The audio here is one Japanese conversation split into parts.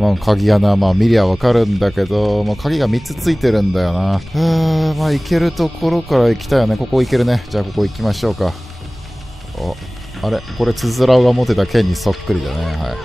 まあ、鍵穴、まあ、見りゃわかるんだけど、まあ、鍵が3つついてるんだよな。うー、まあ、行けるところから行きたいよね。ここ行けるね。じゃあ、ここ行きましょうか。お、あれ？これ、つづらおが持てた剣にそっくりだね。は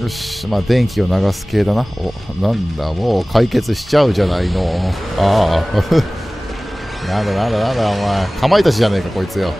い。よし、まあ、電気を流す系だな。お、なんだ、もう解決しちゃうじゃないの。ああ。なんだなんだなんだ、お前。かまいたちじゃねえか、こいつよ。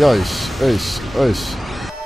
よし、よし、よし。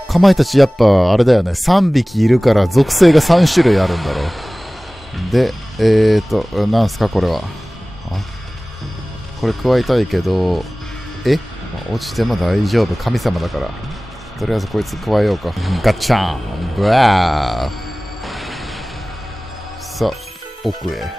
かまいたちやっぱ、あれだよね。3匹いるから属性が3種類あるんだろう。で、えーと、なんすか、これは？あこれ加えたいけど、え？落ちても大丈夫。神様だから。とりあえずこいつ加えようか。ガッチャンブワーさあ、奥へ。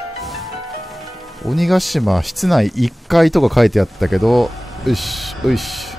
鬼ヶ島室内1階とか書いてあったけど、よし、よし。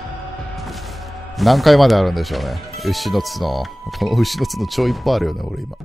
何階まであるんでしょうね。牛の角。この牛の角超いっぱいあるよね、俺今。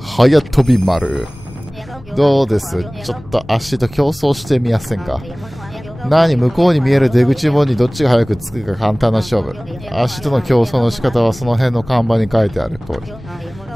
早飛び丸。どうです？ちょっと足と競争してみやせんか？何？向こうに見える出口門にどっちが早く着くか簡単な勝負。足との競争の仕方はその辺の看板に書いてある通り。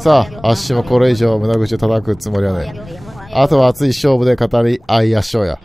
さあ、足はこれ以上無駄口を叩くつもりはねえ。あとは熱い勝負で語り合いやしょうや。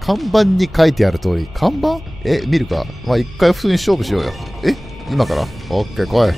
看板に書いてある通り。看板？え、見るか？まあ、一回普通に勝負しようよ。え？今から？オッケー、来い。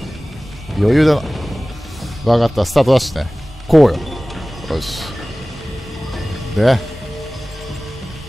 余裕だな。わかった、スタートだしね。こうよ。よし。で、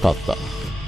勝った。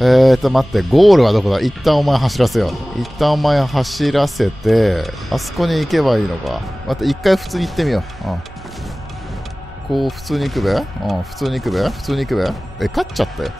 えーと、待って、ゴールはどこだ？一旦お前走らせよう。一旦お前走らせて、あそこに行けばいいのか。待って、一回普通に行ってみよう。うん。こう、普通に行くべ？うん、普通に行くべ？普通に行くべ？え、勝っちゃったよ。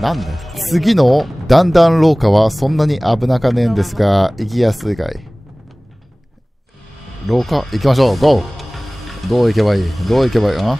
なんで次の段々廊下はそんなに危なかねえんですが、行きやすいかい？廊下行きましょう。ゴーどう行けばいい？どう行けばいい？あ？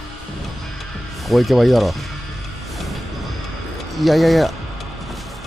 こう行けばいいだろう。いやいやいや。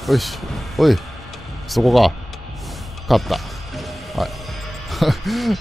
よし。おい。そこか。勝った。はい。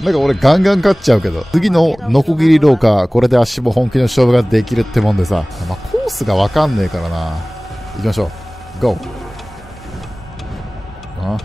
なんか俺ガンガン勝っちゃうけど。次のノコギリ廊下、これで足も本気の勝負ができるってもんでさ。まあ、コースがわかんねえからな。行きましょう。ゴー。あ？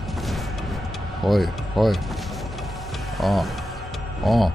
はい、はい。ああ。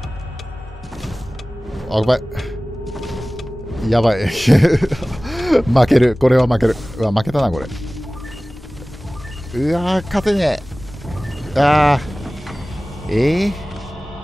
ああ。ばい。やばい。負ける。これは負ける。うわ、負けたな、これ。うわ勝てねえ。ああ。えー、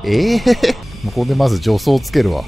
ええー、ここでまず助走つけるわ。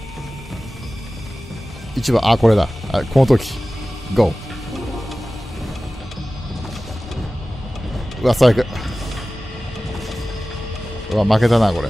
一番、あ、これだ。あこの時。ゴうわ、最悪。うわ、負けたな、これ。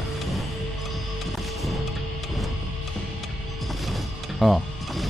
ああ、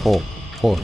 ほう、ほう。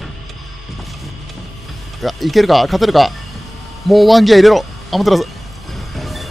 いや、いけるか？勝てるか？もうワンギア入れろアマテラス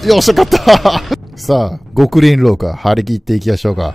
よっしゃ、勝った さあ、極輪廊下、張り切っていきましょうか。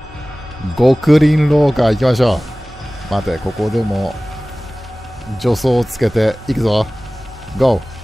極輪廊下行きましょう。待て、ここでも、助走をつけて、いくぞ。ゴー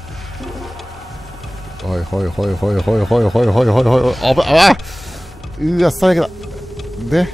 はいはいはいはいはいはいはいはいはいはいあぶあうわ最悪だ。で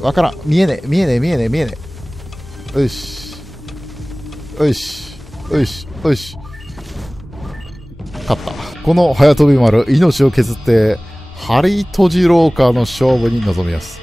わからん。見えねえ見えねえ見えねえ見えねえ。よし。よし。よし。よし。勝った。この早飛び丸命を削ってハリ閉じ廊下の勝負に臨みます。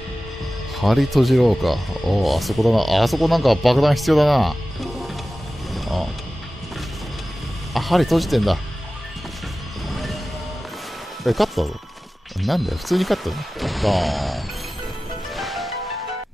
ハリ閉じ廊下おおあそこだな。あそこなんか爆弾必要だな。あ。あ針閉じてんだ。え、勝ったぞ。なんだよ、普通に勝ったぞ。ドー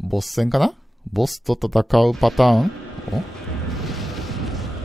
ン。ボス戦かな？ボスと戦うパターン？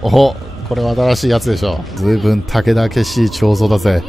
お？おこれは新しいやつでしょ。ずいぶん武田けしい彫像だぜ。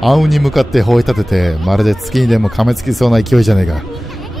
青に向かって吠え立てて、まるで月にでも噛めつきそうな勢いじゃねえか。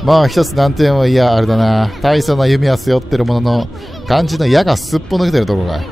まあ一つ難点はいや、あれだな。大層な弓は背負ってるものの、肝心の矢がすっぽ抜けてるところが。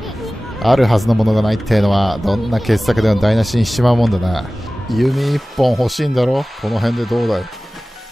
あるはずのものがないっていうのは、どんな傑作でも台無しにしちまうもんだな。弓一本欲しいんだろ？この辺でどうだい？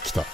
来た。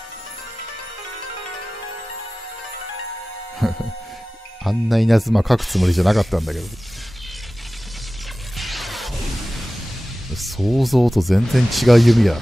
あんな稲妻書くつもりじゃなかったんだけど。想像と全然違う弓や。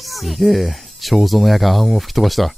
すげえ。彫像の矢が暗を吹き飛ばした。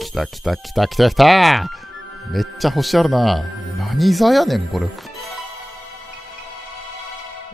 来た来た来た来た来ためっちゃ星あるな。何座やねん、これ。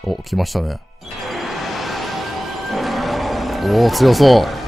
お、来ましたね。おお、強そう。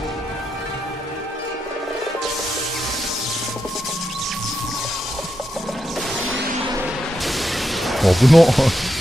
危の。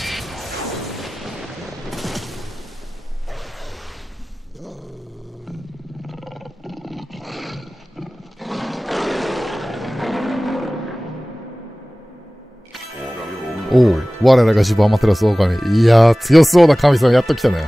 我らが自分アマテラス狼。いやー、強そうな神様やっと来たね。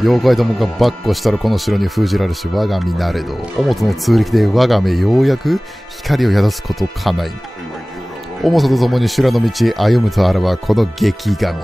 妖怪どもがばっこしたらこの城に封じられし我が身なれど、おもとの通力で我が目ようやく光を宿すことかない。おもとと共に修羅の道歩むとあればこの激神。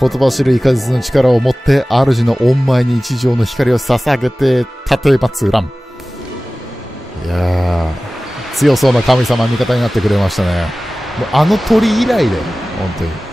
言葉知るイカズの力を持って主の恩前に一条の光を捧げて、例えばつらん。いやー、強そうな神様味方になってくれましたね。もうあの鳥以来だよ、本当に。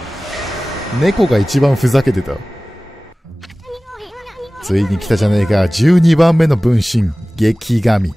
猫が一番ふざけてた。ついに来たじゃねえか、12番目の分身、激神。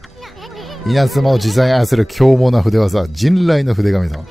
稲妻を自在愛する凶暴な筆技、人雷の筆神様。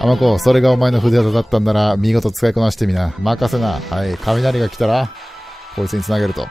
あまこ、それがお前の筆技だったんなら、見事使いこなしてみな。任せな。はい、雷が来たら、こいつに繋げると。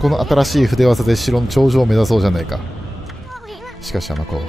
この新しい筆技で城の頂上を目指そうじゃねえか。しかしあまこ、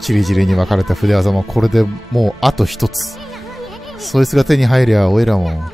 チリチリに分かれた筆技もこれでもうあと一つ。そいつが手に入りゃ、おいらも、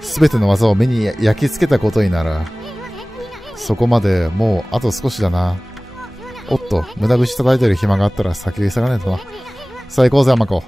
すべての技を目に焼き付けたことになる。そこまでもうあと少しだな。おっと、無駄口叩いてる暇があったら先急がねえとな。さあ行こうぜ、アマコ。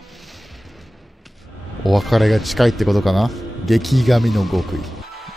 お別れが近いってことかな激神の極意。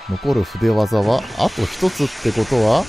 残る筆技はあと一つってことは、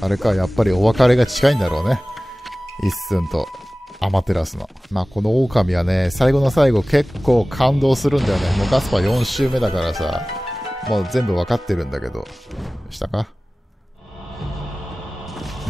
あれか、やっぱりお別れが近いんだろうね。一寸とアマテラスの。まあ、この狼はね、最後の最後結構感動するんだよね。もうガスパ4周目だからさ、もう全部わかってるんだけど。したか？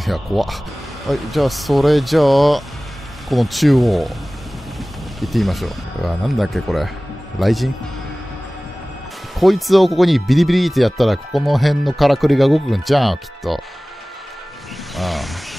いや、怖っ。はい、じゃあ、それじゃあ、この中央、行ってみましょう。うわ、なんだっけ、これ？雷神？こいつをここにビリビリってやったら、ここの辺のからくりが動くんじゃん、きっと。ああ。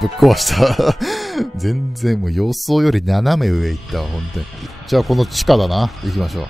ぶっ壊した。全然もう予想より斜め上行ったわ、本当に。じゃあ、この地下だな。行きましょ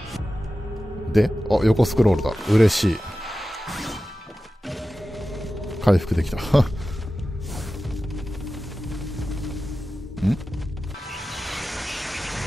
う。で、あ、横スクロールだ。嬉しい。回復できた。ん？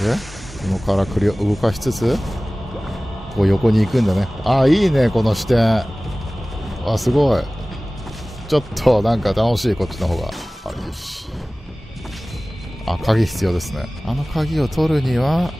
え？このからくりを動かしつつ、こう横に行くんだね。ああ、いいね、この視点。あ、すごい。ちょっとなんか楽しい、こっちの方が。あれよし。あ、鍵必要ですね。あの鍵を取るには、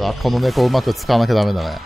あ、この猫うまく使わなきゃダメだね。はい。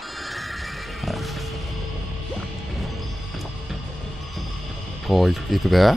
こうい行くべ？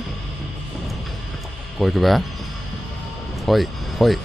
こう行くべ？ほい、ほい。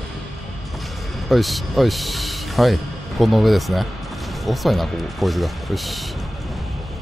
よし、よし。はい。この上ですね。遅いな、ここ、こいつが。よし。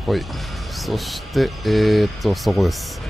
ほい。そして、えー、っと、そこです。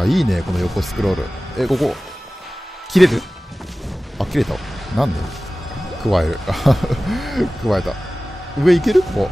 あ、いいね、この横スクロール。え、ここ、切れるあ、切れた。なんで？加える。加えた。上行ける？こ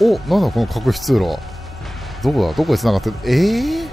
こ。お、なんだこの隠し通路。どこだ？どこで繋がってる？えー、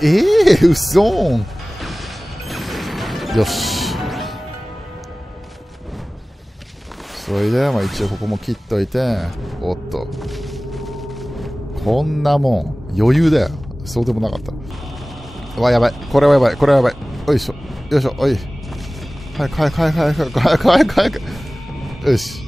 ええー、うそーん。よし。それで、まあ一応ここも切っといて、おっと。こんなもん、余裕だよ。そうでもなかった。わ、やばい。これはやばい。これはやばい。よいしょ。よいしょ。おい。早く早く早く早く早く早く早く。よし。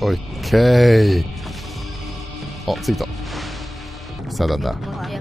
オッケー。あ、着いた。さあだんだ？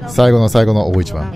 最後の最後の大一番。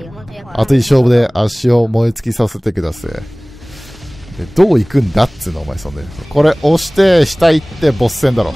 熱い勝負で足を燃え尽きさせてください。でどう行くんだっつうの、お前、そんで。これ、押して、下行って、ボス戦だろ。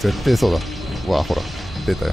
絶対そうだ。うわ、ほら、出たよ。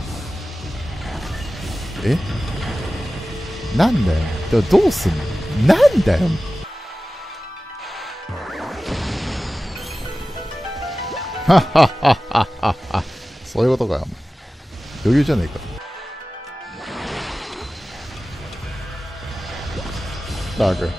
え？なんだよ。でもどうすんの？なんだよ。はっはっはっはっは。そういうことかよ、余裕じゃねえか。ダーク。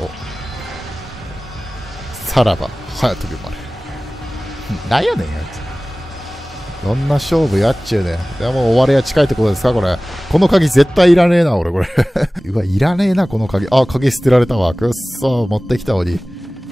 お。さらば、早飛びまれ。なんやねんやつ。どんな勝負やっちゅうね。でも終わりが近いってことですかこれ。この鍵絶対いらねえな、俺これ。うわ、いらねえな、この鍵。あ、鍵捨てられたわ。くっそー、持ってきた鬼。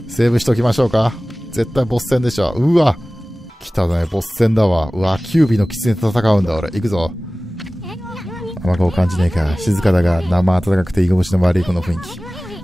セーブしときましょうか。絶対ボス戦でしょ。うわ。来たね、ボス戦だわ。うわ、キュービの狐と戦うんだ、俺。行くぞ。甘子を感じねえか。静かだが、生暖かくて居心地の悪いこの雰囲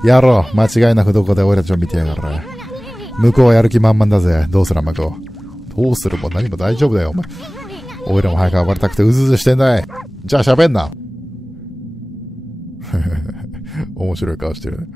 気。やろう。間違いなくどこで俺たちを見てやがる。向こうはやる気満々だぜ。どうする、甘子。どうするも何も大丈夫だよ、お前。おいらも早く暴れたくてうずうずしてんだい。じゃあ喋んな。面白い顔してるね。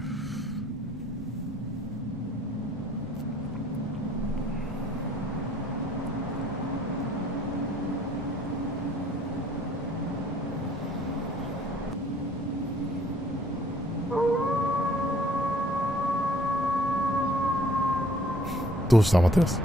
どうしたアマテラス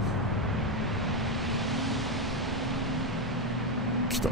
来た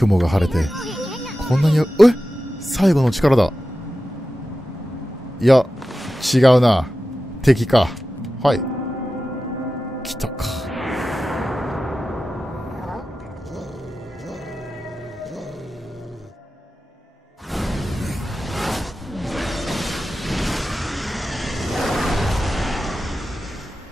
雲が晴れてこんなにえ？最後の力だ。いや違うな。敵か。はい。来たか。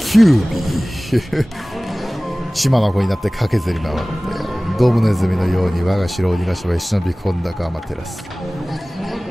キュービー。血まなこになって駆けずり回ってドブネズミのように我が城を逃がしば忍び込んだかアマテラス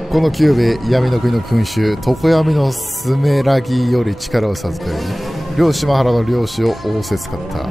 このキュービ闇の国の君主常闇のスメラギより力を授かり両島原の領主を仰せ使った。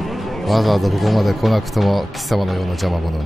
わざわざここまで来なくとも貴様のような邪魔者。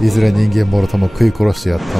いずれ人間もろとも食い殺してやったんだ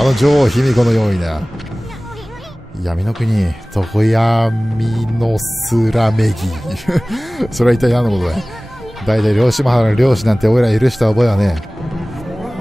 あの女王卑弥呼のようにな。闇の国、常闇のスラメギ。それは一体何のことだい？大体漁師マハラの漁師なんて俺ら許した覚えはねえ。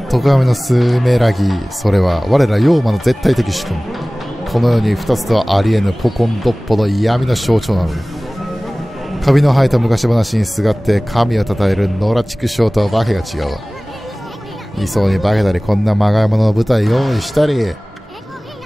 常闇のスメラギ、それは我ら妖魔の絶対的主君。この世に二つとはありえぬポコンドッポの闇の象徴なのに。カビの生えた昔話にすがって神を称える野良畜生とはわけが違うわ。いそうに化けたりこんなまがいものの舞台用意したり、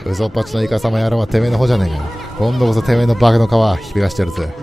嘘っぱちのイカ様やろうはてめえの方じゃねえか今度こそてめえのバカの皮ひびがしてやるぜ。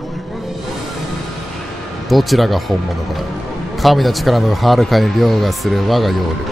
どちらが本物か神の力のはるかに凌駕する我が妖力。こ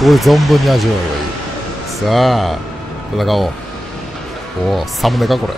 こで存分に味わえばいい。さあ戦おう。おおサムネかこれ。う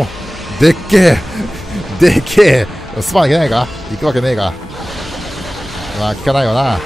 おでっけえ。でっけえ。スパンいけないか？行くわけねえか。まあ効かないよな。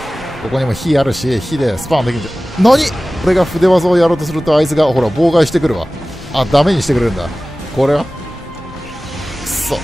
ここにも火あるし火でスパンできるんじゃ何？俺が筆技をやろうとするとあいつがほら妨害してくるわ。あダメにしてくれるんだ。これは？くそ。効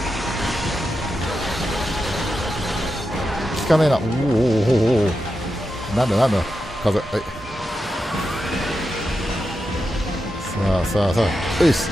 かねえな。おおおおおおなんだなんだ。風。はい。さあさあさあ。よし。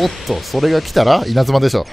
おっとそれが来たら稲妻でしょ。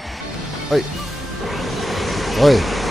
はい。おい。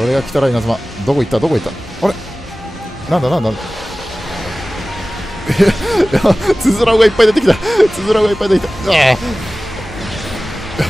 それが来たら稲妻どこ行った？どこ行った？あれ？なんだ？なんだ？つづらがいっぱい出てきた。つづらがいっぱい出てきた。あよ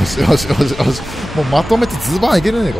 しよしよしよし。もうまとめてズバンいけるねえか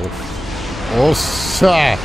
おっしゃ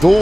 どうや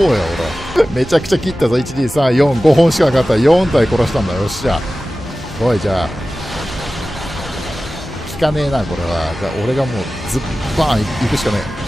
俺。めちゃくちゃ切ったぞ。12345本しかなかった。4体殺したんだ。よっしゃ。おいじゃあ。効かねえなこれは。じゃあ俺がもうズッバンいくしかねえ。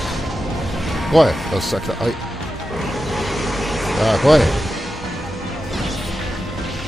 おい。よっしゃ来た。はい。さあ来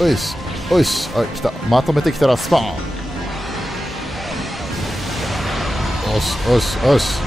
いよしよしはい来た。まとめてきたらスパーン。よしよしよし。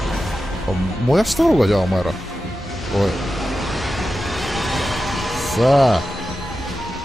燃やしたろうがじゃあお前ら。おい。さあ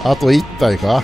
あと1体か？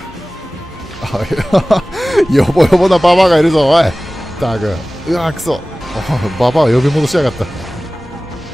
よぼよぼなババアがいるぞおい。ったく。うわくそ。ババア呼び戻しやがった。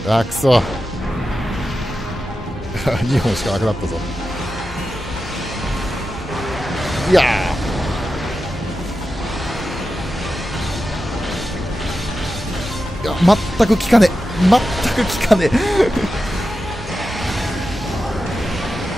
あくそ2 本しかなくなったぞ。いやいや全く効かねえ。全く効かね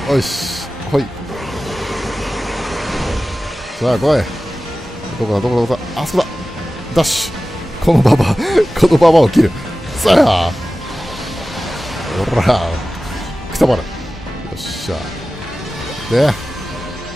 え。よしほい。さあ来い。どこだどこだどこだ。あそこだ。ダッシュ。このババ このババアを切る。さあ。おらくたばる。よっしゃ。で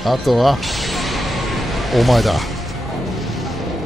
あとはお前だ。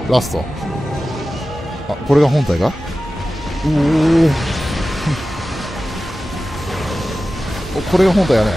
ラスト。あこれが本体か？お おこれが本体やね。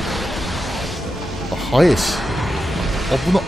あ早いし。危な。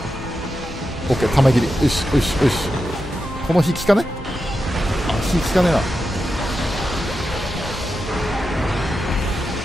オッケーため切り。よしよしよし。この火効かね？あ火効かねえな。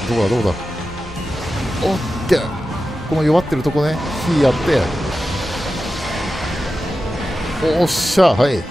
どうだどうだ？オッケーこの弱ってるとこね。火やって。おっしゃ。はい。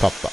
勝った。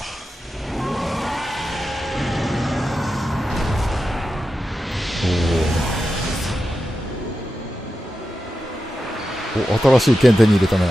おお新しい剣手に入れたね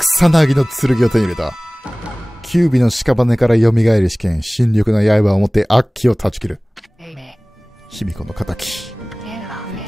草薙の剣を手に入れた。キュービの屍から蘇る試験、新緑の刃を持って悪鬼を断ち切る。卑弥呼の仇。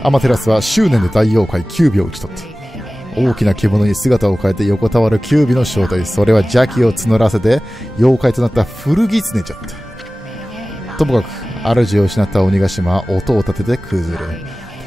アマテラスは執念で大妖怪キュービを討ち取った。大きな獣に姿を変えて横たわるキュービの正体、それは邪気を募らせて妖怪となった古狐じゃった。ともかく、主を失った鬼ヶ島は音を立てて崩れ、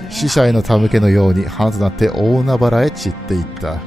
死者への手向けのように花となって大海原へ散っていった。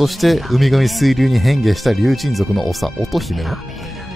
そして海神水流に変化した竜神族の長、乙姫も、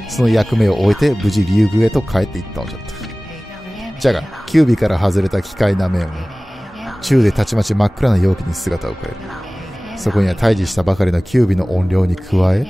その役目を終えて無事竜宮へと帰っていったのじゃった。じゃが、キュービから外れた奇怪な面を、宙でたちまち真っ暗な容器に姿を変える。そこには退治したばかりのキュービの音量に加え、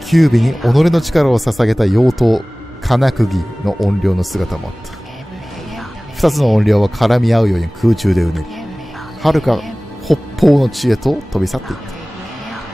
キュービに己の力を捧げた妖刀、金釘の音量の姿もあった。二つの音量は絡み合うように空中でうねり、遥か北方の地へと飛び去っていった。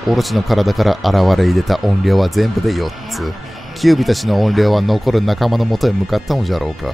オロチの体から現れ入れた音量は全部で4つ。キュービたちの音量は残る仲間のもとへ向かったのじゃろうか。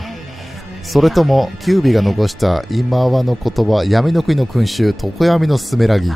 それとも、キュービが残した今はの言葉、闇の国の君主、常闇のスメラギ。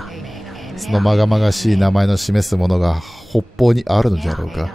そのまがまがしい名前の示すものが北方にあるのじゃろうか。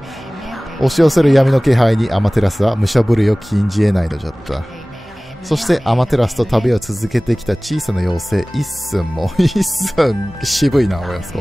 押し寄せる闇の気配にアマテラスは武者震いを禁じ得ないのじゃった。そしてアマテラスと旅を続けてきた小さな妖精、一寸も、一寸、渋いな、おやそ。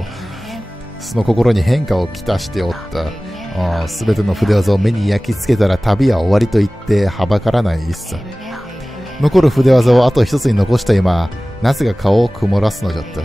その心に変化をきたしておった。すべての筆技を目に焼き付けたら旅は終わりと言ってはばからない一切。残る筆技をあと一つに残した今、なぜか顔を曇らすのじゃった。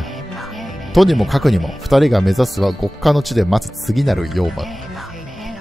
とにもかくにも二人が目指すは極寒の地で待つ次なる妖魔。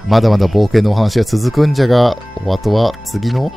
まだまだ冒険のお話が続くんじゃが、お後は次の？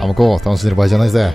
あ、もこう、楽しんでる場合じゃないぜ。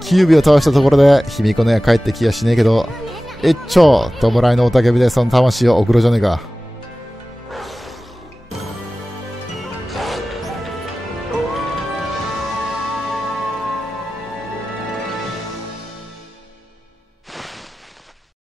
キュービを倒したところで、卑弥呼の矢帰ってきやしねえけど、一丁、弔いの雄たけびでその魂を送るじゃねえか。